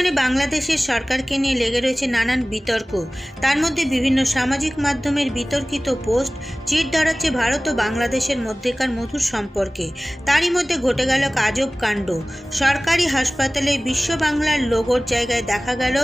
বর্তমানে বাংলাদেশের সরকারকে নিয়ে লেগে রয়েছে নানান বিতর্ক। তার মধ্যে বিভিন্ন সামাজিক মাধ্যমের বিতর্কিত পোস্ট চিট ধরাচ্ছে ভারত ও বাংলাদেশের মধ্যেকার মধুর সম্পর্কে। তারই মধ্যে ঘটে গেল কাজব কাণ্ড। সরকারি হাসপাতালে বিশ্ব বাংলার লোগোর জায়গায় দেখা গেল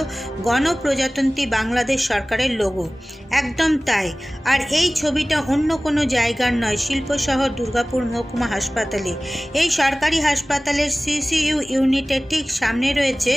গণপ্রজাতন্ত্রী বাংলাদেশ সরকারের লোগো। একদম তাই। আর এই ছবিটা অন্য কোনো জায়গার নয়, শিল্প শহর, দুর্গাপুর মহকুমা হাসপাতালে। এই সরকারি হাসপাতালের সিসিইউ ইউনিটের ঠিক সামনে রয়েছে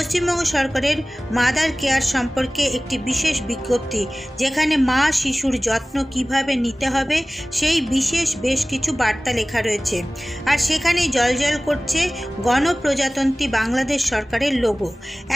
পশ্চিমবঙ্গ সরকারের মাদার কেয়ার সম্পর্কে একটি বিশেষ বিজ্ঞপ্তি, যেখানে মা শিশুর যত্ন কীভাবে নিতে হবে, সেই বিশেষ বেশ কিছু বার্তা লেখা রয়েছে। আর সেখানেই জলজল করছে গণপ্রজাতন্ত্রী বাংলাদেশ সরকারের লোগো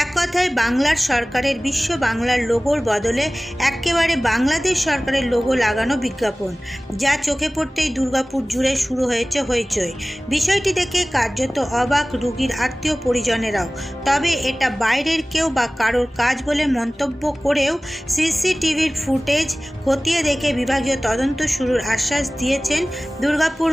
এক কথায় বাংলার সরকারের, বিশ্ব বাংলার লোগোর বদলে একেবারে বাংলাদেশ সরকারের লোগো লাগানো বিজ্ঞাপন, যা চোখে পড়তেই দুর্গাপুর জুড়ে শুরু হয়েছে হইচই। বিষয়টি দেখে কার্যত অবাক রুগীর আত্মীয় পরিজনেরাও। তবে এটা বাইরের কেউ বা কারোর কাজ বলে মন্তব্য করেও সিসিটিভির ফুটেজ খতিয়ে দেখে বিভাগীয় তদন্ত শুরুর আশ্বাস দিয়েছেন দুর্গাপুর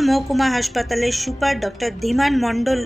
মহকুমা হাসপাতালের সুপার ডক্টর ধীমান মণ্ডল।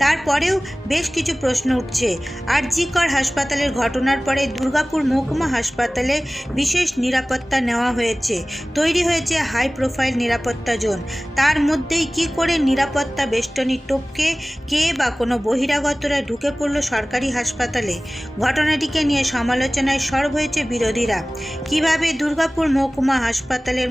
তারপরেও বেশ কিছু প্রশ্ন উঠছে। আর আরজিকর হাসপাতালের ঘটনার পরে দুর্গাপুর মহকুমা হাসপাতালে বিশেষ নিরাপত্তা নেওয়া হয়েছে। তৈরি হয়েছে হাই প্রোফাইল নিরাপত্তা জোন। তার মধ্যেই কি করে নিরাপত্তা বেষ্টনী টপকে, কে বা কোনো বহিরাগতরা ঢুকে পড়ল সরকারি হাসপাতালে? ঘটনাটিকে নিয়ে সমালোচনায় সরব হয়েছে বিরোধীরা। কীভাবে দুর্গাপুর মহকুমা হাসপাতালের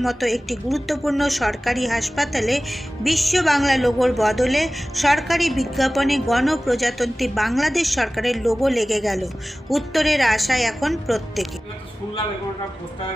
মতো একটি গুরুত্বপূর্ণ সরকারি হাসপাতালে বিশ্ব বাংলা লোগোর বদলে সরকারি বিজ্ঞাপনে গণপ্রজাতন্ত্রী বাংলাদেশ সরকারের লোগো লেগে গেল। উত্তরের আশায় এখন প্রত্যেকে। শুনলাম এরকম একটা পোস্টার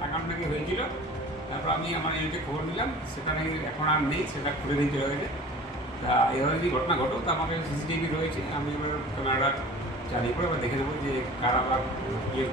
টাকার হয়েছিল। তারপর আমি আমার ইউনিটে খবর নিলাম সেটা এখন আর নেই সেটা খুলে দিয়ে চলে তা এভাবে যদি ঘটনা ঘটো তো আমাকে সিসিটিভি রয়েছে। আমি এবার ক্যামেরাটা চালিয়ে করে এবার দেখে নেব যে কারা বা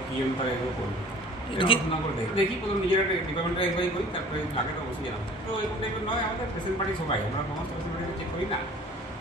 কী এম তারা এগুলো করবে এটা কি- ঘটনা করে দেখি। দেখি প্রথম নিজের একটা ডিপার্টমেন্টটা এনকোয়ারি করি তারপরে লাগে তো অবশ্যই জানাব। তো এরকম টাইপের নয় আমাদের পেশেন্ট পার্টি সবাই। আমরা সমস্ত পেশেন্ট পার্টি চেক করি না।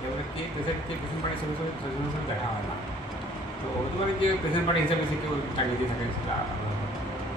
এবারে কে পেশেন্ট কে পেশেন্ট পার্টির সঙ্গে সঙ্গে সঙ্গে দেখা হয় না। তো হতে পারে যে পেশেন্ট পার্টি হিসাবে সে কেউ টাঙিয়ে দিয়ে থাকে, সেটা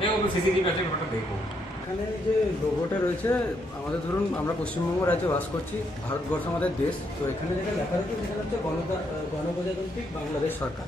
এই ওগুলো সিসিটিভি আছে, ব্যাপারটা দেখব। এখানে যে লোগোটা রয়েছে, আমাদের ধরুন আমরা পশ্চিমবঙ্গ রাজ্যে বাস করছি, ভারতবর্ষ আমাদের দেশ। তো এখানে যেটা লেখা রয়েছে, সেটা হচ্ছে গণতা- গণপ্রজাতান্ত্রিক বাংলাদেশ সরকার।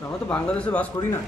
তো আমরা তো বাংলাদেশে বাস করি না।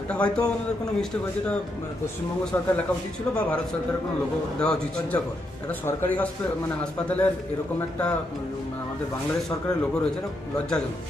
এটা হয়তো আমাদের কোনো মিস্টেক হয়েছে এটা পশ্চিমবঙ্গ সরকার লেখা উচিত ছিল বা ভারত সরকারের কোনো লোগো দেওয়া উচিত লজ্জাকর একটা সরকারি হসপিটাল মানে হাসপাতালের এরকম একটা উম, আমাদের বাংলাদেশ সরকারের লোগো রয়েছে এটা লজ্জাজনক।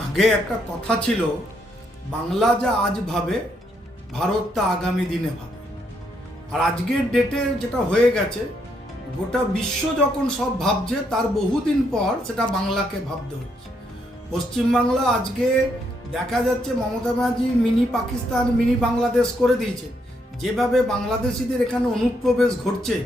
আগে একটা কথা ছিল বাংলা যা আজ ভাবে ভারত তা আগামী দিনে ভাবে। আর আজকের ডেটে যেটা হয়ে গেছে গোটা বিশ্ব যখন সব ভাবছে তার বহুদিন পর সেটা বাংলাকে ভাবতে হচ্ছে। পশ্চিমবাংলা আজকে দেখা যাচ্ছে মমতা ব্যানার্জি মিনি পাকিস্তান, মিনি বাংলাদেশ করে দিয়েছে। যেভাবে বাংলাদেশিদের এখানে অনুপ্রবেশ ঘটছে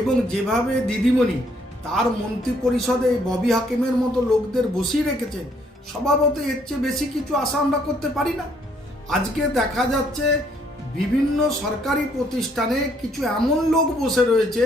এবং যেভাবে দিদিমণি তার মন্ত্রী পরিষদে ববি হাকিমের মতো লোকদের বসিয়ে রেখেছেন স্বভাবত এর চেয়ে বেশি কিছু আশা আমরা করতে পারি না। আজকে দেখা যাচ্ছে বিভিন্ন সরকারি প্রতিষ্ঠানে কিছু এমন লোক বসে রয়েছে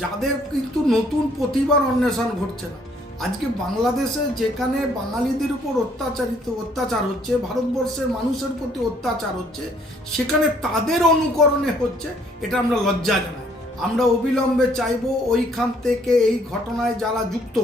যাদের কিন্তু নতুন প্রতিবার অন্বেষণ ঘটছে না। আজকে বাংলাদেশে যেখানে বাঙালিদের উপর অত্যাচারিত, অত্যাচার হচ্ছে, ভারতবর্ষের মানুষের প্রতি অত্যাচার হচ্ছে, সেখানে তাদের অনুকরণে হচ্ছে, এটা আমরা লজ্জা জানাই। আমরা অবিলম্বে চাইব ওইখান থেকে এই ঘটনায় যারা যুক্ত,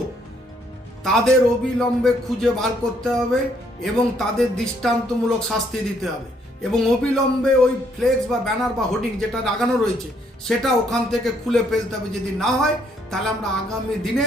তাদের অবিলম্বে খুঁজে বার করতে হবে এবং তাদের দৃষ্টান্তমূলক শাস্তি দিতে হবে। এবং অবিলম্বে ওই ফ্লেক্স বা ব্যানার বা হোর্ডিং যেটা লাগানো রয়েছে, সেটা ওখান থেকে খুলে ফেলতে হবে। যদি না হয়, তাহলে আমরা আগামী দিনে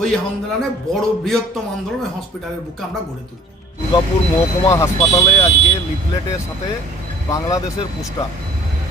ওই আন্দোলনে, বড় বৃহত্তম আন্দোলন হসপিটালের বুকে আমরা গড়ে তুলব দুর্গাপুর মহকুমা হাসপাতালে আজকে লিফলেটের সাথে বাংলাদেশের পোস্টার।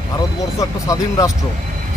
ভারতবর্ষ একটা স্বাধীন রাষ্ট্র।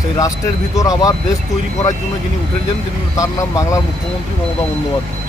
সেই রাষ্ট্রের ভিতর আবার দেশ তৈরি করার জন্য যিনি উঠেছেন, তিনি তার নাম বাংলার মুখ্যমন্ত্রী মমতা বন্দ্যোপাধ্যায়।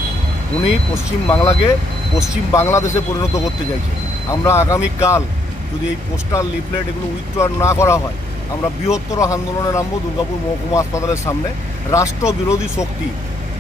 উনি পশ্চিম বাংলাকে পশ্চিম বাংলাদেশে পরিণত করতে চাইছে আমরা আগামীকাল যদি এই পোস্টার, লিফলেট এগুলো উইথড্র না করা হয়, আমরা বৃহত্তর আন্দোলনে নামবো দুর্গাপুর মহকুমা হাসপাতালের সামনে। রাষ্ট্র বিরোধী শক্তি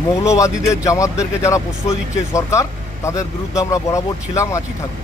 মৌলবাদীদের জামাতদেরকে যারা প্রশ্রয় দিচ্ছে সরকার তাদের বিরুদ্ধে আমরা বরাবর ছিলাম আছি থাকব।